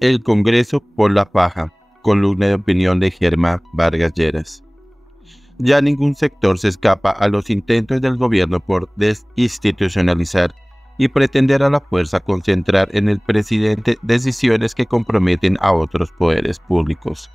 El Congreso por la paja, columna de opinión de Germán Vargas Lleras. Ya ningún sector se escapa a los intentos del gobierno por desinstitucionalizar y pretender a la fuerza concentrar en el presidente decisiones que comprometen a otros poderes públicos.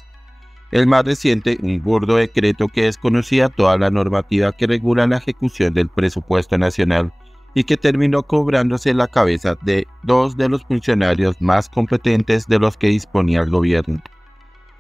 El más reciente, un burdo decreto que desconocía toda la normativa que regula la ejecución del presupuesto nacional y que terminó cobrándose la cabeza de dos de los funcionarios más competentes de los que disponía el gobierno.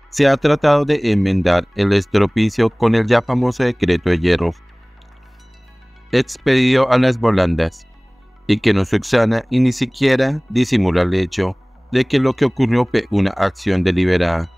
Se ha tratado de enmendar el estropicio con el ya famoso decreto de hierro expedido a las volandas y que no subsana y ni siquiera disimula el hecho de que lo que ocurrió fue una acción deliberada,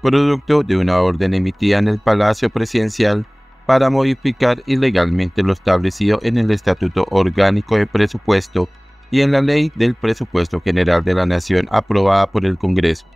producto de una orden emitida en el Palacio Presidencial para modificar ilegalmente lo establecido en el Estatuto Orgánico de Presupuesto y en la Ley del Presupuesto General de la Nación aprobada por el Congreso.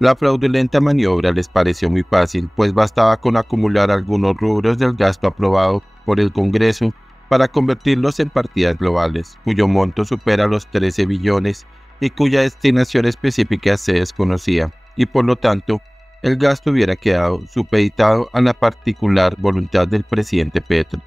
La fraudulenta maniobra les pareció muy fácil, pues bastaba con acumular algunos rubros del gasto aprobado por el Congreso para convertirlos en partidas globales, cuyo monto supera los 13 billones y cuya destinación específica se desconocía, y por lo tanto el gasto hubiera quedado supeditado a la particular voluntad del presidente Petro.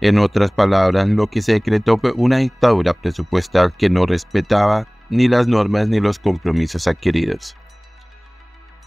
En otras palabras, lo que se decretó fue una dictadura presupuestal que no respetaba ni las normas ni los compromisos adquiridos.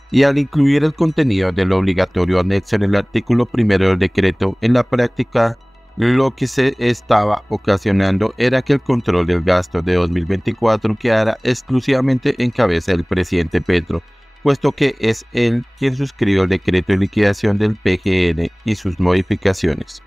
Y al incluir el contenido del obligatorio anexo en el artículo primero del decreto, en la práctica lo que se estaba ocasionando era que el control del gasto de 2024 quedara exclusivamente en cabeza del presidente Petro, puesto que es él quien suscribió el decreto de liquidación del PGN y sus modificaciones.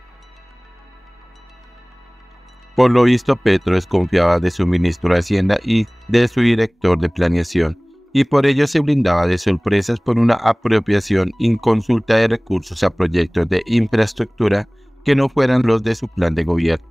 Por lo visto, Petro desconfiaba de su ministro de Hacienda y de su director de planeación, y por ello se blindaba de sorpresas por una apropiación inconsulta de recursos a proyectos de infraestructura que no fueran los de su plan de gobierno.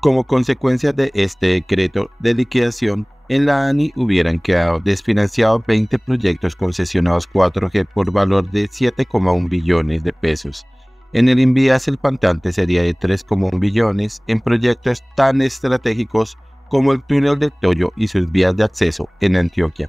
Como consecuencia de este decreto de liquidación, en la ANI hubieran quedado desfinanciados 20 proyectos concesionados 4G por valor de 7,1 billones de pesos. En el Invías el pantante sería de 3,1 billones en proyectos tan estratégicos como el túnel del Toyo y sus vías de acceso en Antioquia,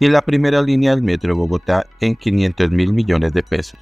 y la primera línea del metro de Bogotá en 500 mil millones de pesos.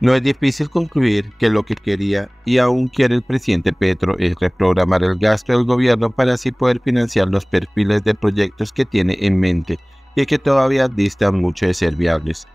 No es difícil concluir que lo que quería y aún quiere el presidente Petro es reprogramar el gasto del gobierno para así poder financiar los perfiles de proyectos que tiene en mente y que todavía distan mucho de ser viables.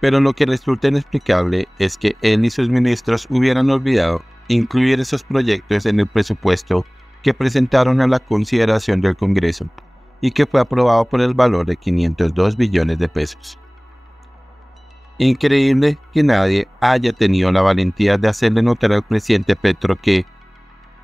Pero lo que resulta inexplicable es que él y sus ministros hubieran olvidado incluir esos proyectos en el presupuesto que presentaron a la consideración del Congreso y que fue aprobado por el valor de 502 billones de pesos. Increíble que nadie haya tenido la valentía de hacerle notar al presidente Petro que,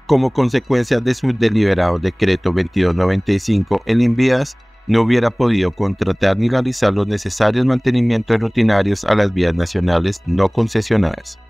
como consecuencia de su deliberado decreto 2295, el Invías no hubiera podido contratar ni realizar los necesarios mantenimientos rutinarios a las vías nacionales no concesionadas,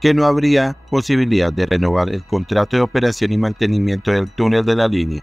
que no habría posibilidad de renovar el contrato de operación y mantenimiento del túnel de la línea,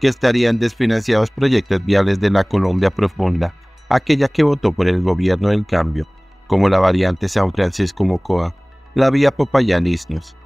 que estarían desfinanciados proyectos viales de la Colombia profunda, aquella que votó por el gobierno del cambio, como la variante San Francisco Mocoa, la vía popayán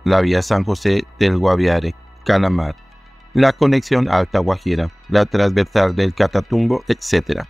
la vía San José del Guaviare, Calamar, la conexión Alta Guajira, la transversal del Catatumbo, etc.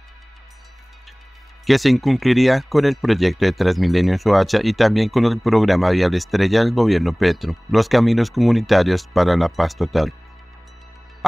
Que se incumpliría con el proyecto de Transmilenio en Soacha y también con el programa Vial Estrella del gobierno Petro, los caminos comunitarios para la paz total.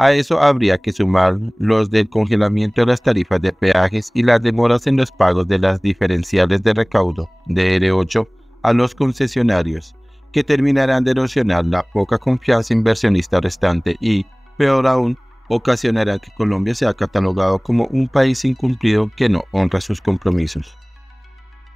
A eso habría que sumar los del congelamiento de las tarifas de peajes y las demoras en los pagos de las diferenciales de recaudo de R8 a los concesionarios, que terminarán de erosionar la poca confianza inversionista restante y, peor aún, ocasionará que Colombia sea catalogado como un país incumplido que no honra sus compromisos.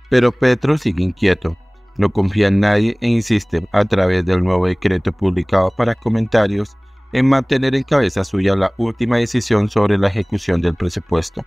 Pero Petro sigue inquieto, no confía en nadie e insiste a través del nuevo decreto publicado para comentarios en mantener en cabeza suya la última decisión sobre la ejecución del presupuesto.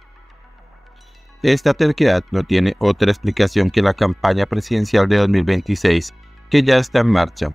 Esta terquedad no tiene otra explicación que la campaña presidencial de 2026, que ya está en marcha.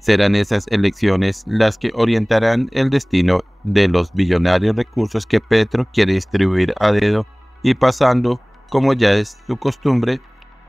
Serán esas elecciones las que orientarán el destino de los billonarios recursos que Petro quiere distribuir a dedo y pasando, como ya es su costumbre,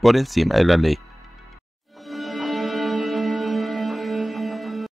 por encima de la ley.